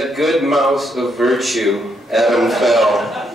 the good mouse of virtue, Adam Fell.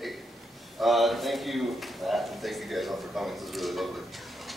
Hey, thank you, Matt, and thank you guys all for coming. This is really lovely.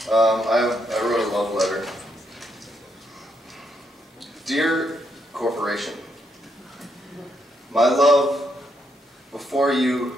Um, I, I wrote a love letter. Dear Corporation, my love, before you,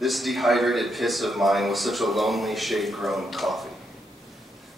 this dehydrated piss of mine was such a lonely shade-grown coffee.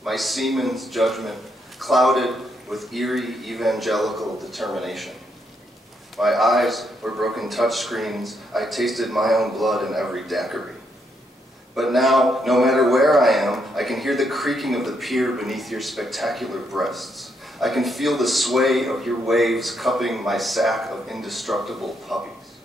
My seaman's judgment clouded with eerie evangelical determination. My eyes were broken touchscreens. I tasted my own blood in every daiquiri. But now, no matter where I am, I can hear the creaking of the pier beneath your spectacular breasts. I can feel the sway of your waves cupping my sack of indestructible puppies.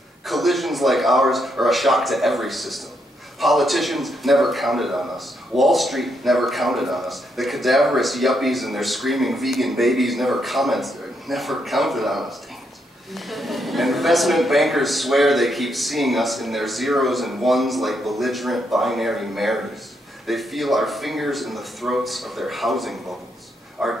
Collisions like ours are a shock to every system. Politicians never counted on us. Wall Street never counted on us. The cadaverous yuppies and their screaming vegan babies never commented, never counted on us. Dang it. Investment bankers swear they keep seeing us in their zeros and ones like belligerent binary Marys. They feel our fingers in the throats of their housing bubbles, our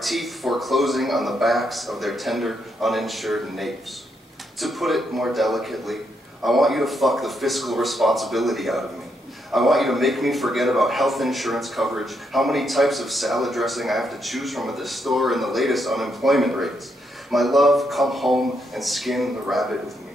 teeth foreclosing on the backs of their tender, uninsured napes. To put it more delicately, I want you to fuck the fiscal responsibility out of me. I want you to make me forget about health insurance coverage, how many types of salad dressing I have to choose from at the store, and the latest unemployment rates. My love, come home and skin the rabbit with me.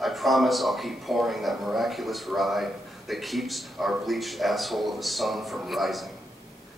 I promise I'll keep pouring that miraculous rye that keeps our bleached asshole of a sun from rising,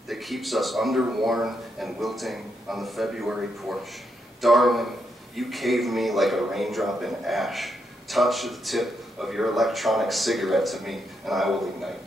that keeps us underworn and wilting on the February porch. Darling, you cave me like a raindrop in ash. Touch the tip of your electronic cigarette to me, and I will ignite.